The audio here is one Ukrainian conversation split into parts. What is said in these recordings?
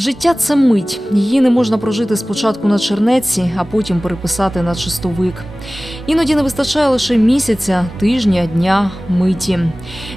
Життя це мить. Її не можна прожити спочатку на чернеці, а потім переписати на чистовик. Іноді не вистачає лише місяця, тижня, дня, миті.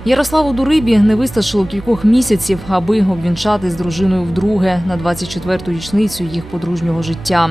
Ярославу Дурибі не вистачило кількох місяців, аби обвінчати з дружиною вдруге на 24-ту річницю їх подружнього життя.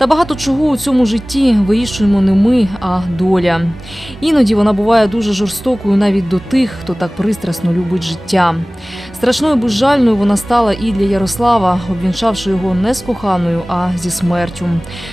Та багато чого у цьому житті вирішуємо не ми, а доля. Іноді вона буває дуже жорстокою навіть до тих, хто так пристрасно любить життя. Страшною безжальною вона стала і для Ярослава, обвінчавши його не з коханою, а зі смертю.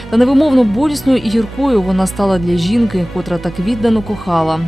Та невимовно болісною і гіркою вона стала для жінки, котра так віддано кохала.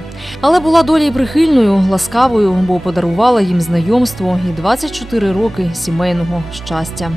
Але була доля й прихильною, ласкавою, бо подарувала їм знайомство і 24 роки сімейного щастя.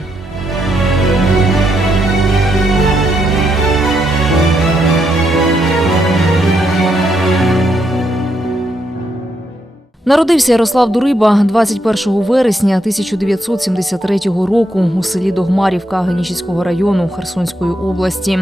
Народився Ярослав Дуриба 21 вересня 1973 року у селі Догмарівка Генічіського району Херсонської області.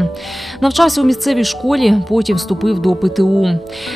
Навчався у місцевій школі, потім вступив до ПТУ.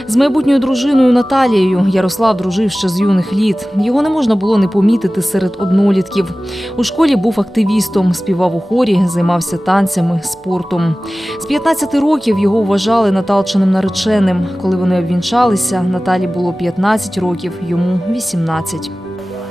З майбутньою дружиною Наталією Ярослав дружив ще з юних літ. Його не можна було не помітити серед однолітків. У школі був активістом, співав у хорі, займався танцями, спортом. З 15 років його вважали Наталчиним нареченим. Коли вони обвінчалися, Наталі було 15 років, йому 18.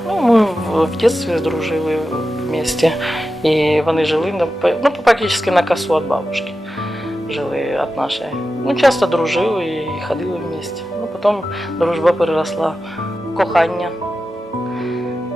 Ну, ми в, в дитинстві дружили вместе. І вони жили ну, практично на косу від бабушки. Жили від нашої. Ну, часто дружили і ходили вместе. Ну, потім дружба переросла в кохання.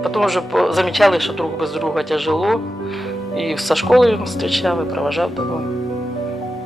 Потім вже замічали, що друг без друга тяжело. І со школи він зустрічав і проважав домой.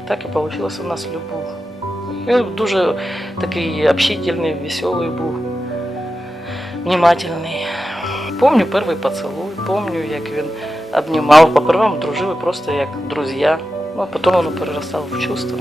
Так і вийшла у нас любов. Він дуже такий общительний, веселий був, внимательний. Помню перший поцілуй, помню, як він обнімав. По-першому дружили просто як друзі. Ну, а потім воно переростало в чувства.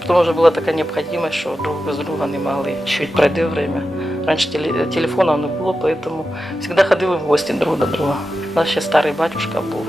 Потім вже була така необхідність, що друг без друга не могли. Чуть пройде время. Раніше теле- не було, тому завжди ходили в гості друг до друга. У нас ще старий батюшка був,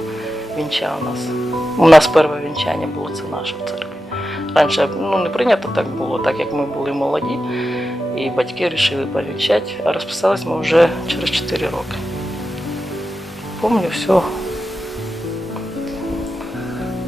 вінчав нас. У нас перше вінчання було це наше в церкві. Раніше ну, не прийнято так було, так як ми були молоді, і батьки вирішили повінчати, а розписались ми вже через 4 роки. Помню все.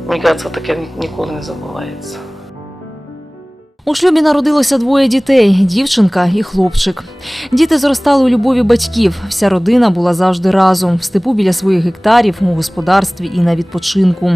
Мені кажется, таке ні- ніколи не забувається. У шлюбі народилося двоє дітей дівчинка і хлопчик. Діти зростали у любові батьків. Вся родина була завжди разом в степу біля своїх гектарів, у господарстві і на відпочинку.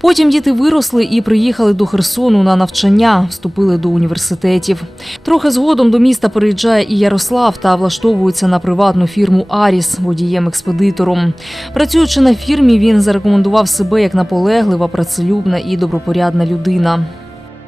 Потім діти виросли і приїхали до Херсону на навчання, вступили до університетів. Трохи згодом до міста переїжджає і Ярослав та влаштовується на приватну фірму Аріс водієм-експедитором. Працюючи на фірмі, він зарекомендував себе як наполеглива, працелюбна і добропорядна людина.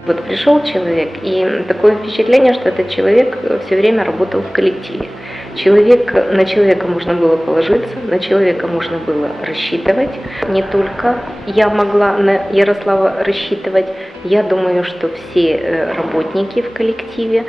Вот пришел человек, и такое впечатление, что этот человек все время работал в коллективе. Человек, на человека можно было положиться, на человека можно было рассчитывать. Не только я могла на Ярослава рассчитывать, я думаю, что все э, работники в коллективе.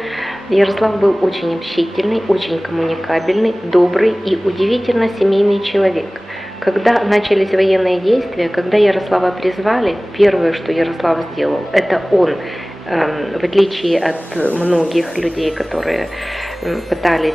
Ярослав был очень общительный, очень коммуникабельный, добрый и удивительно семейный человек. Когда начались военные действия, когда Ярослава призвали, первое, что Ярослав сделал, это он, эм, в отличие от многих людей, которые м, пытались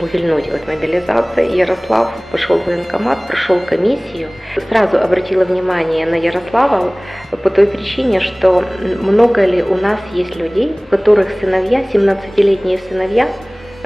увильнуть от мобилизации, Ярослав пошел в военкомат, прошел комиссию. Сразу обратила внимание на Ярослава по той причине, что много ли у нас есть людей, у которых сыновья, 17-летние сыновья,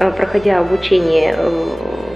проходя обучение э,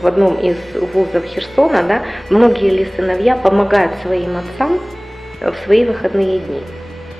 в одном из вузов Херсона, да, многие ли сыновья помогают своим отцам э, в свои выходные дни.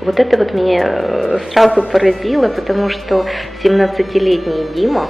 Вот это вот меня э, сразу поразило, потому что 17-летний Дима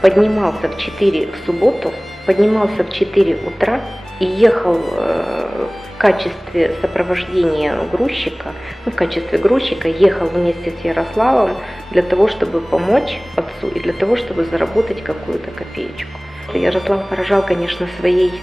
поднимался в 4 в субботу, поднимался в 4 утра и ехал э, в качестве сопровождения грузчика, ну, в качестве грузчика ехал вместе с Ярославом для того, чтобы помочь отцу и для того, чтобы заработать какую-то копеечку. Ярослав поражал, конечно, своей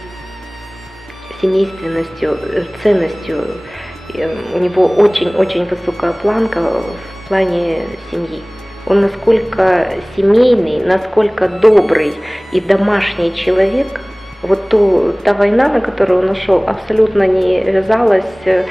семейственностью, э, ценностью. Э, У него очень-очень высокая планка в плане семьи. Он насколько семейный, насколько добрый и домашний человек, Вот ту, та война, на которую он ушел, абсолютно не вязалась э,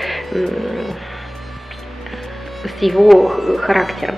с его характером.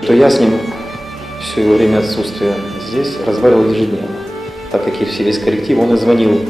Что я с ним все его время отсутствия здесь разговаривал ежедневно. Так как и весь коллектив, он и звонил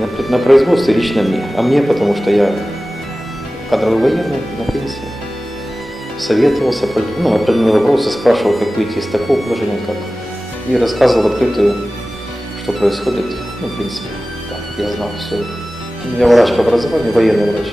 на, на производстве лично мне, а мне, потому что я кадровый военный на пенсии, советовался, ну, определенные вопросы, спрашивал, как выйти из такого положения, как и рассказывал открытую, что происходит. Ну, в принципе, да, я знал все. Я врач по образованию, военный врач.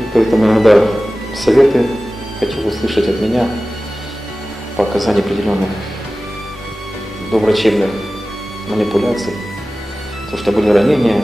И поэтому иногда советы хотел услышать от меня по оказанию определенных доврачебных манипуляций. То, что были ранения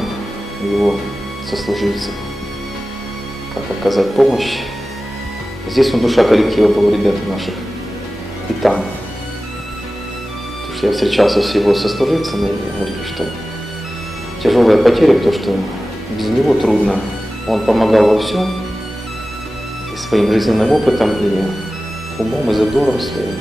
у его сослуживцев. Как оказать помощь. Здесь он душа коллектива был, ребята наших. И там. Потому что я встречался с его сослуживцами и говорили, что тяжелая потеря, то, что без него трудно. Он помогал во всем, и своим жизненным опытом, и умом, и задором своим.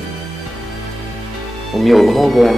Умел многое.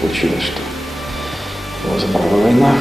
Получилось, что его забрала война.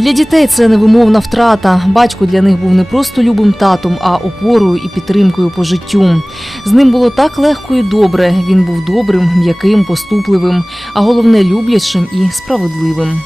Для дітей це невимовна втрата. Батько для них був не просто любим татом, а опорою і підтримкою по життю. З ним було так легко і добре. Він був добрим, м'яким, поступливим, а головне люблячим і справедливим.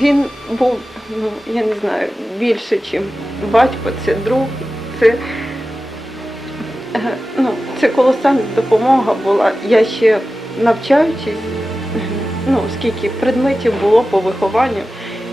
Він був, ну я не знаю, більше, ніж батько, це друг, це, е, ну, це колосальна допомога була. Я ще навчаючись, ну, скільки предметів було по вихованню,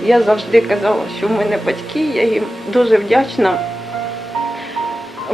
я завжди казала, що в мене батьки, я їм дуже вдячна.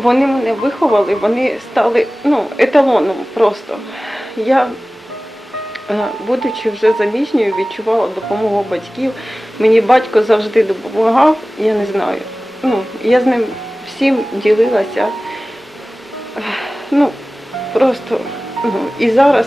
Вони мене виховали, вони стали ну, еталоном просто. Я Е, Будучи вже заміжньою, відчувала допомогу батьків. Мені батько завжди допомагав, я не знаю. Ну, я з ним всім ділилася. Ну, просто, ну, і зараз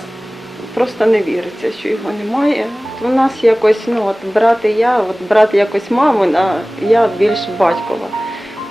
просто не віриться, що його немає. У нас якось, ну, от брат і я, от брат якось мамин, а я більш батькова.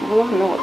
Була, ну, от,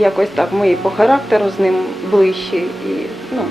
якось так, ми і по характеру з ним ближчі, і, ну,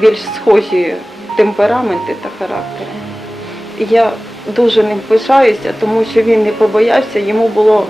більш схожі темпераменти та характери. Я дуже ним пишаюся, тому що він не побоявся, йому було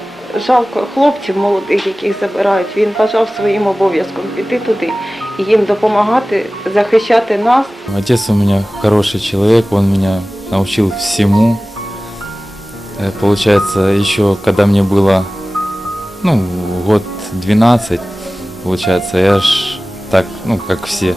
жалко хлопців молодих, яких забирають. Він бажав своїм обов'язком піти туди і їм допомагати, захищати нас. Отец у меня хороший человек, он меня научил всему. Э, Получается, еще когда мне было, ну, год 12, получается, я ж так, ну, как все,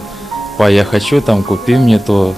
па, я хочу там, купи мне то.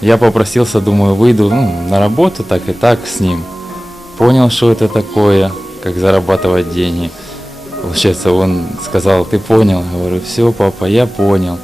Я попросился, думаю, выйду ну, на работу так и так с ним. Понял, что это такое, как зарабатывать деньги. Получается, он сказал, ты понял? Говорю, все, папа, я понял.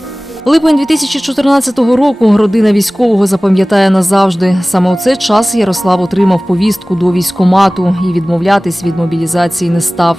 Липень 2014 року родина військового запам'ятає назавжди. Саме у цей час Ярослав отримав повістку до військомату і відмовлятись від мобілізації не став.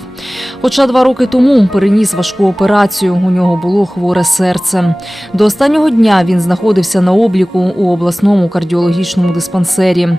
Хоча два роки тому переніс важку операцію, у нього було хворе серце. До останнього дня він знаходився на обліку у обласному кардіологічному диспансері.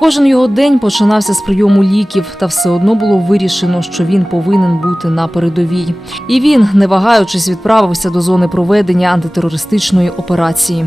Кожен його день починався з прийому ліків, та все одно було вирішено, що він повинен бути на передовій. І він, не вагаючись, відправився до зони проведення антитерористичної операції.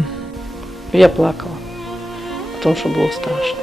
Я плакала, тому що було страшно.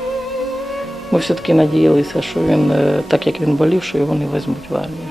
Ми все-таки надіялися, що він, е, так як він болів, що його не візьмуть в армію.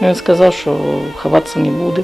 Ну, Він сказав, що ховатися не буде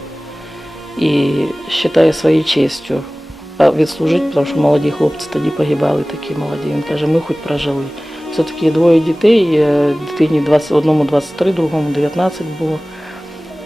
і вважає своєю честю відслужити, тому що молоді хлопці тоді погибали, такі молоді. Він каже, ми хоч прожили. Все-таки двоє дітей, е, дитині 20, одному 23, другому 19 було.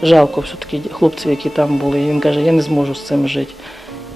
Жалко все-таки хлопців, які там були. І він каже, я не зможу з цим жити.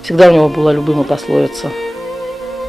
Всегда у нього була любима пословиця.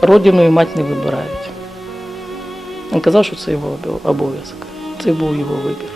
Родину і мать не вибирають. Він казав, що це його обов'язок. Це був його вибір.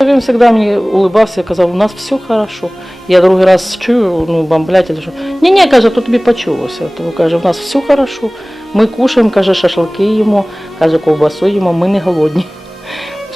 Він завжди мені улибався, казав, у нас все хорошо. Я другий раз чую, ну, бомблять, що ні, ні, каже, то тобі почулося. Тому каже, у нас все хорошо. Ми кушаємо, каже, шашлики їмо, каже, ковбасу їмо, ми не голодні.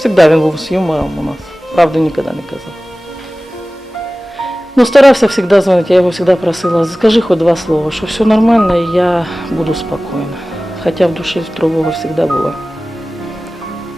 Завжди він був з юмором у нас. Правду ніколи не казав. Ну, старався завжди дзвонити, я його завжди просила, скажи хоч два слова, що все нормально, і я буду спокійна. Хоча в душі тривога завжди була.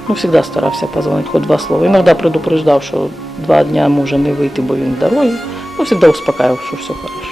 Ну, завжди старався позвонити хоч два слова. Іноді предупреждав, що два дні може не вийти, бо він в дорогі. Ну, завжди успокаював, що все хорошо.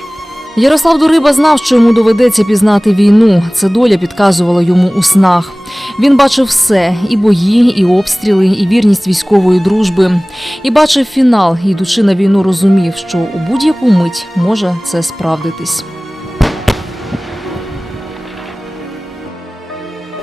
Ярослав Дуриба знав, що йому доведеться пізнати війну. Це доля підказувала йому у снах. Він бачив все: і бої, і обстріли, і вірність військової дружби. І бачив фінал, ідучи на війну, розумів, що у будь-яку мить може це справдитись.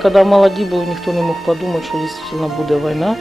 Коли молоді були, ніхто не мог подумати, що дійсно буде війна.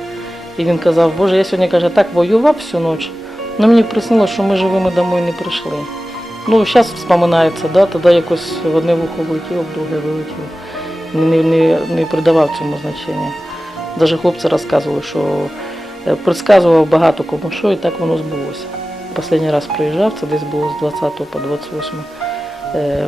І він казав, Боже, я сьогодні каже, так воював всю ніч, але мені приснилося, що ми живими домой не прийшли. Ну, зараз вспоминається, да, тоді якось в одне вухо влетіло, в друге вилетіло. Не, не, не, придавав цьому значення. Навіть хлопці розказували, що е, предсказував багато кому що, і так воно збулося. Останній раз приїжджав, це десь було з 20 по 28 е,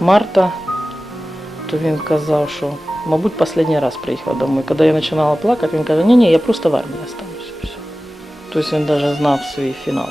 марта, то він казав, що, мабуть, останній раз приїхав домой. Коли я починала плакати, він каже, ні-ні, я просто в армії остануся. Тобто він навіть знав свій фінал.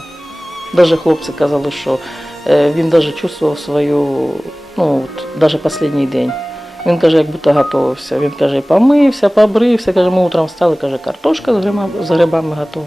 Навіть хлопці казали, що е, він навіть чувствував свою, ну, от, навіть останній день. Він каже, як будто готувався. Він каже, помився, побрився, каже, ми утром встали, каже, картошка з грибами, з грибами готова.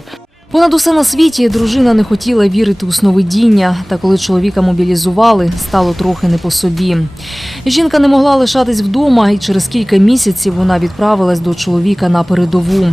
Понад усе на світі дружина не хотіла вірити у сновидіння, та коли чоловіка мобілізували, стало трохи не по собі. Жінка не могла лишатись вдома, і через кілька місяців вона відправилась до чоловіка на передову.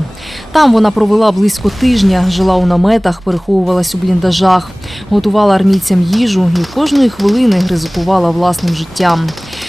Там вона провела близько тижня, жила у наметах, переховувалась у бліндажах, готувала армійцям їжу і кожної хвилини ризикувала власним життям.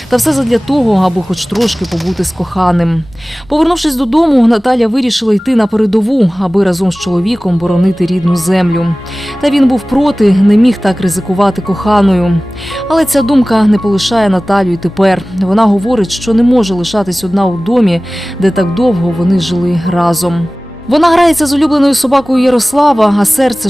Та все задля того, аби хоч трошки побути з коханим. Повернувшись додому, Наталя вирішила йти на передову, аби разом з чоловіком боронити рідну землю. Та він був проти, не міг так ризикувати коханою. Але ця думка не полишає Наталю й тепер. Вона говорить, що не може лишатись одна у домі, де так довго вони жили разом. Вона грається з улюбленою собакою Ярослава, а серце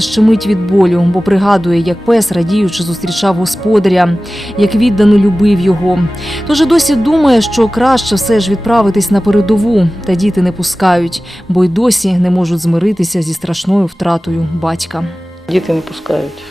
щемить від болю, бо пригадує, як пес, радіючи, зустрічав господаря, як віддано любив його. Тож і досі думає, що краще все ж відправитись на передову, та діти не пускають, бо й досі не можуть змиритися зі страшною втратою батька. Діти не пускають.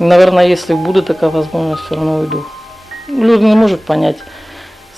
Наверное, если буде така возможность, все равно уйду. Люди не можуть понять,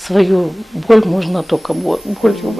свою боль можно только бо- болью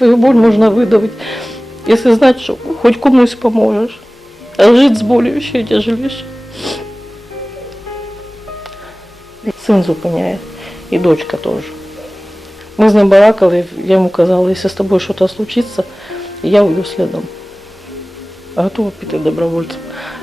Свою боль можно выдавить, если знать, что хоть комусь поможешь. А жить с болью еще тяжелейше. Син зупиняє, і дочка теж. Ми з ним балакали, я йому казала, якщо з тобою щось случиться, я уйду слідом. Готова піти добровольцем.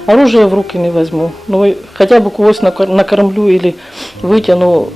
Оружие в руки не візьму. Ну, і хоча б когось накормлю або витягну.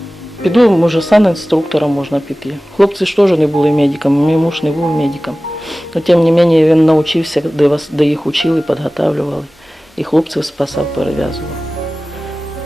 Піду, може, санінструктором можна піти. Хлопці ж теж не були медиками, мій муж не був медиком. Но тим не менше він навчився, де, вас, де їх учили, підготовлювали. І хлопців спасав, перев'язував.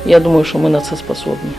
Я думаю, що ми на це способні.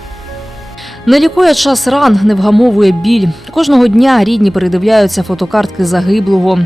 Не лікує час ран, не вгамовує біль. Кожного дня рідні передивляються фотокартки загиблого.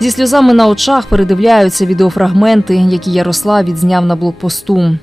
Зі сльозами на очах передивляються відеофрагменти, які Ярослав відзняв на блокпосту.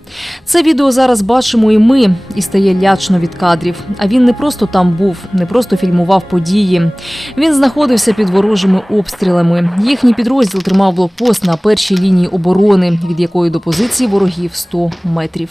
Це відео зараз бачимо і ми, і стає лячно від кадрів. А він не просто там був, не просто фільмував події. Він знаходився під ворожими обстрілами. Їхній підрозділ тримав блокпост на першій лінії оборони, від якої до позиції ворогів 100 метрів.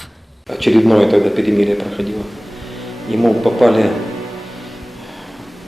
Очередное тогда перемирие проходило. Ему попали,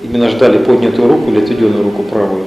именно ждали поднятую руку или отведенную руку правую.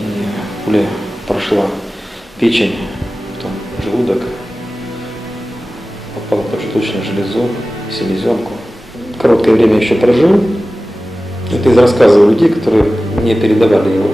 И пуля прошла печень, потом желудок, попала под желудочную железу, селезенку. Короткое время еще прожил. Это из рассказов людей, которые мне передавали его.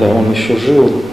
Да, он еще жил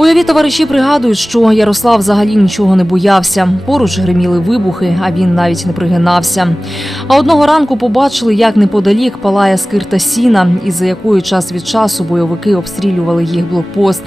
Бойові товариші пригадують, що Ярослав взагалі нічого не боявся. Поруч гриміли вибухи, а він навіть не пригинався. А одного ранку побачили, як неподалік палає скирта сіна, із-за якої час від часу бойовики обстрілювали їх блокпост.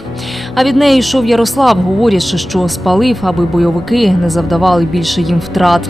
А від неї йшов Ярослав, говорячи, що спалив, аби бойовики не завдавали більше їм втрат.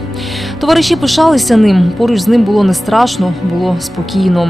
Товариші пишалися ним. Поруч з ним було не страшно, було спокійно.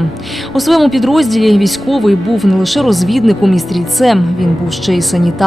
У своєму підрозділі військовий був не лише розвідником і стрільцем, він був ще й санітаром.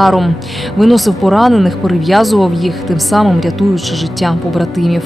Виносив поранених, перев'язував їх, тим самим рятуючи життя побратимів.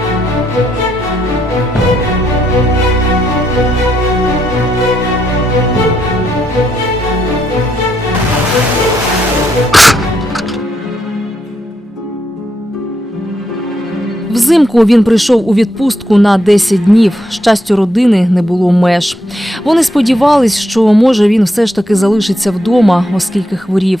Взимку він прийшов у відпустку на 10 днів. Щастю родини не було меж. Вони сподівались, що може він все ж таки залишиться вдома, оскільки хворів.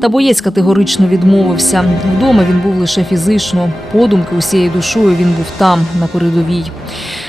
Та боєць категорично відмовився. Вдома він був лише фізично. Подумки усією душою він був там, на передовій.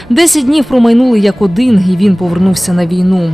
Десять днів промайнули як один, і він повернувся на війну.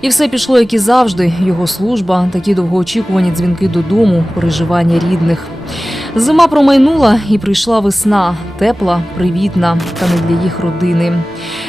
І все пішло, як і завжди. Його служба, такі довгоочікувані дзвінки додому, переживання рідних. Зима промайнула і прийшла весна, тепла, привітна, та не для їх родини.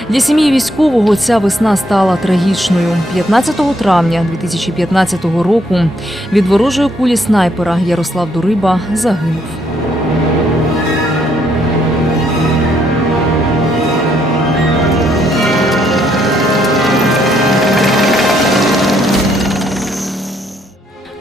Для сім'ї військового ця весна стала трагічною. 15 травня 2015 року від ворожої кулі снайпера Ярослав Дуриба загинув.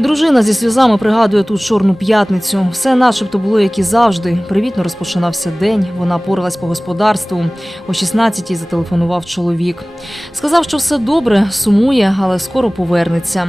Дружина зі сльозами пригадує тут чорну п'ятницю. Все начебто було як і завжди. Привітно розпочинався день. Вона поралась по господарству. О 16-й зателефонував чоловік. Сказав, що все добре, сумує, але скоро повернеться.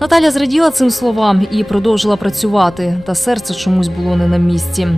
Наталя зраділа цим словам і продовжила працювати, та серце чомусь було не на місці.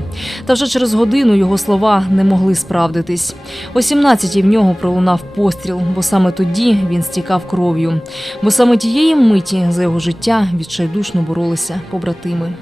Та вже через годину його слова не могли справдитись. О 17-й в нього пролунав постріл, бо саме тоді він стікав кров'ю. Бо саме тієї миті за його життя відчайдушно боролися побратими.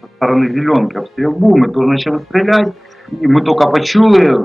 со стороны зеленки обстрел був, ми теж почали стріляти, і ми тільки почули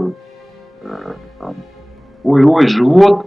там, ой-ой, живот.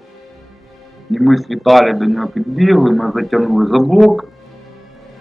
І ми з Віталієм до нього підбігли, ми затягнули за блок,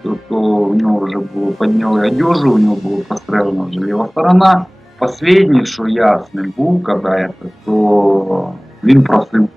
тобто у нього вже було підняли одежу, у нього було прострелена вже ліва сторона. Останнє, що я з ним був, коли це, то він просив.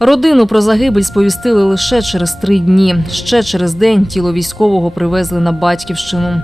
Родину про загибель сповістили лише через три дні. Ще через день тіло військового привезли на батьківщину.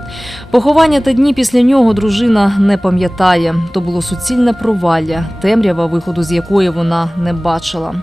Поховання та дні після нього дружина не пам'ятає. То було суцільне провалля, темрява, виходу з якої вона не бачила.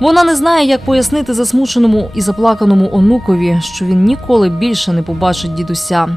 Вона не знає, як пояснити засмученому і заплаканому онукові, що він ніколи більше не побачить дідуся,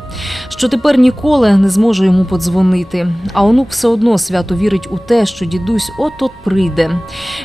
що тепер ніколи не зможе йому подзвонити. А онук все одно свято вірить у те, що дідусь от-от прийде.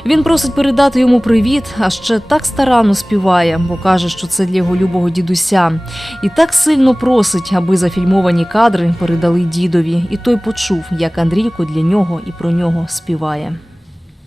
Він просить передати йому привіт, а ще так старанно співає, бо каже, що це для його любого дідуся. І так сильно просить, аби зафільмовані кадри передали дідові, і той почув, як Андрійко для нього і про нього співає.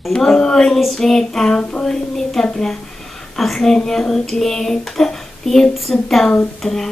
Войны света, войны добра, охраняют лето, бьются до утра.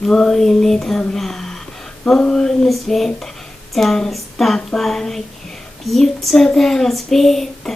Войны добра, войны света, за Растафарой, бьются до рассвета.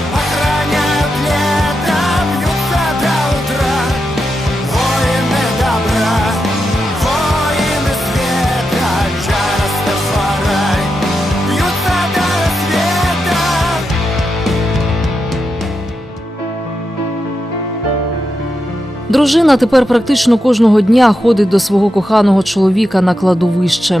Дружина тепер практично кожного дня ходить до свого коханого чоловіка на кладовище.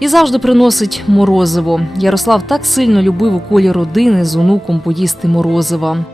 І завжди приносить морозиво. Ярослав так сильно любив у колі родини з онуком поїсти морозива.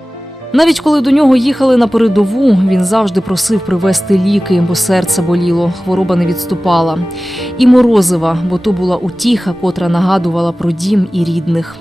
Навіть коли до нього їхали на передову, він завжди просив привезти ліки, бо серце боліло, хвороба не відступала. І морозива, бо то була утіха, котра нагадувала про дім і рідних.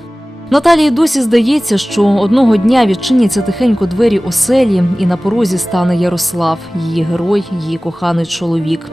Наталії досі здається, що одного дня відчиняться тихенько двері оселі, і на порозі стане Ярослав, її герой, її коханий чоловік.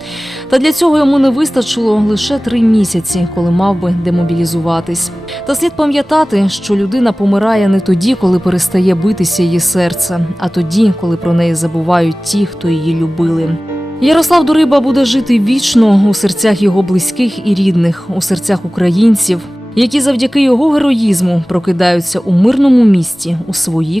Та для цього йому не вистачило лише три місяці, коли мав би демобілізуватись. Та слід пам'ятати, що людина помирає не тоді, коли перестає битися її серце, а тоді, коли про неї забувають ті, хто її любили. Ярослав Дуриба буде жити вічно у серцях його близьких і рідних, у серцях українців, які завдяки його героїзму прокидаються у мирному місті, у своїй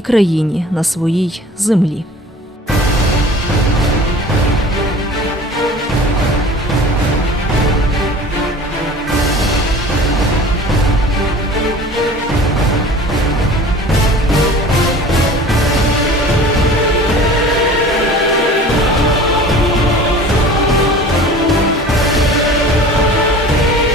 країні, на своїй землі.